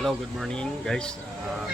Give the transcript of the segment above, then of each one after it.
Hello, good morning guys. Ah,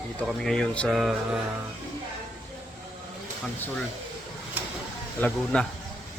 dito kami ngayon sa uh, Laguna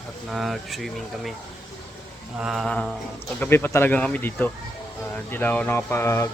at nag-swimming kami. Ah, kagabi pa talaga kami dito. Hindi lang ako nakapag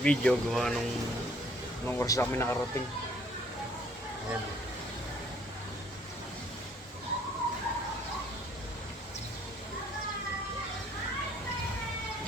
video gawa nung nung oras na kami nakarating. Ayan.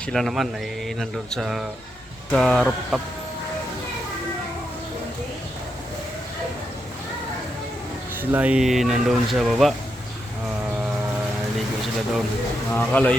Sila naman ay nandun sa sa rooftop. Sila ay nandun sa baba. Ah, ligo sila doon. Mga kaloy.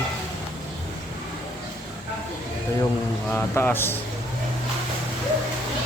Ito yung ah, taas.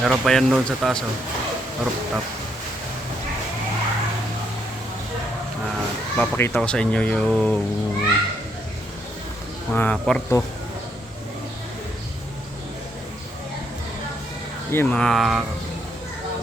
Meron pa yan doon sa taas oh. Rooftop. Ah, papakita ko sa inyo yung mga kwarto. Yan mga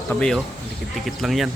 tabi oh, dikit-dikit lang yan.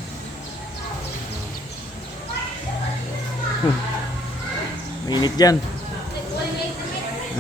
Mainit dyan.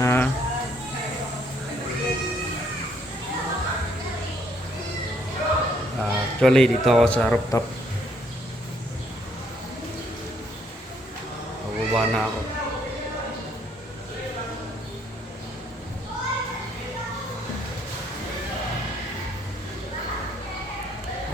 Ah. Ah, actually, dito ako sa rooftop. Pababa na ako.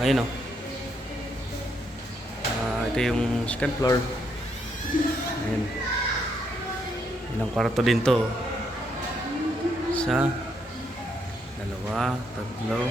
Ayun o. Ah, ito yung second floor. Ayun. Ilang kwarto din to. Isa, dalawa, tatlo,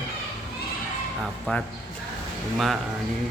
apat, lima, anim.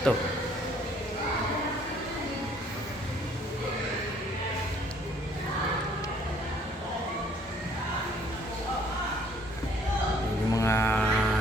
Ito.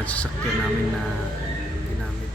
Sasakyan namin na ginamit.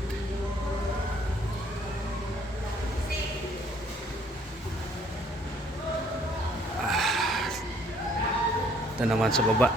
Ah, ito naman sa baba.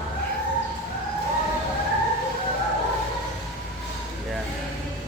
Yan.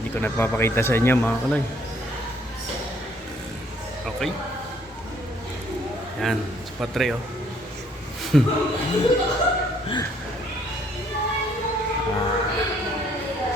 Hindi ko napapakita sa inyo mga kaloy. Okay. Yan. Sa patre oh.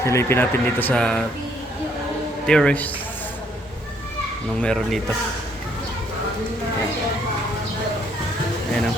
Silipin natin dito sa terrace. Anong meron dito? Ayan o.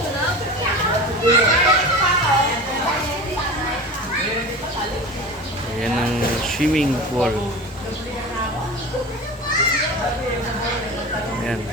Ayan ang swimming pool. Ayan.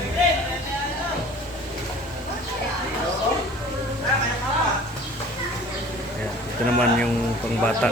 Ayan. Ito naman yung pangbata.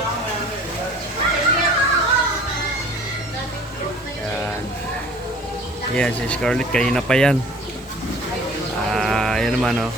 Yan, si Scarlett kanina pa yan. Ah, yan naman oh.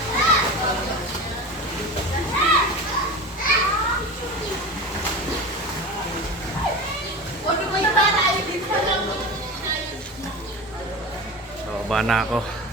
So, ba na ako.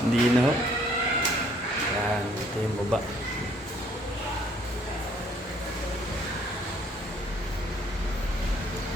Hindi na ho. Yan, ito yung baba.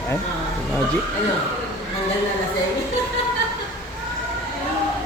Eh, magic. Ano? Hanggang na laseng?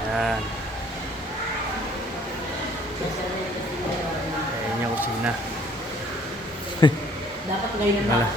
Yan. Ayan yung kusina. Dapat ngayon na Wala.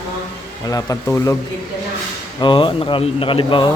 Wala pang tulog. Na. Oo, naka, nakalibaw.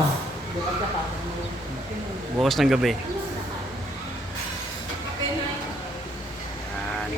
Bukas ka pa. Bukas ng gabi. Yan.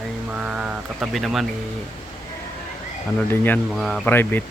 Ay, mga katabi naman eh, ano din yan, mga private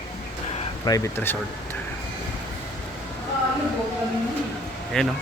private resort. Ayan o.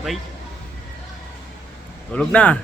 Bye. Tulog na.